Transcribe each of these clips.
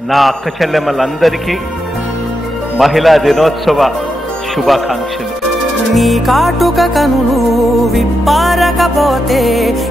నా అక్క చెల్లెమ్మలందరికీ మహిళా దినోత్సవ శుభాకాంక్షలు. నీ కాటుక కనులు విప్పారకపోతే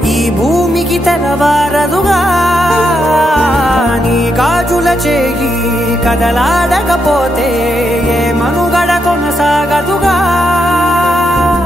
ఈ భూమికి తెలవారదుగా నీ గాజుల చేయి కదలాడకపోతే ఏ మనుగడ కొనసాగదుగా.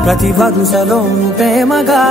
ప్రతి వరుసలోను ప్రేమగా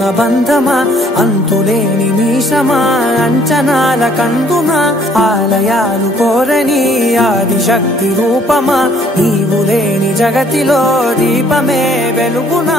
ఉన్న బంధమా? అంతులేని మీసమా? అంచనాల కందున ఆలయాలు కోరని ఆదిశక్తి రూపమా? నీవు లేని జగతిలో దీపమే వెలుగునా?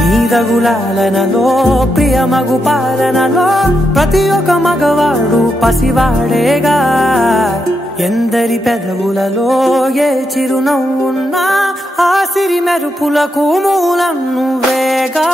నీదగులాలనలో ప్రియమగు పాలనలో ప్రతి ఒక్క మగవాడు పసివాడేగా? ఎందరి పెదవులలో ఏ చిరునవ్వున్నా ఆ సిరి మెరుపులకు మూలం నువ్వేగా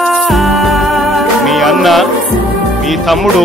మీ తమ్ముడు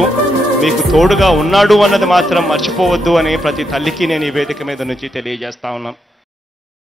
మీకు తోడుగా ఉన్నాడు అన్నది మాత్రం మర్చిపోవద్దు అని ప్రతి తల్లికి నేను ఈ వేదిక మీద నుంచి తెలియజేస్తా ఉన్నాను.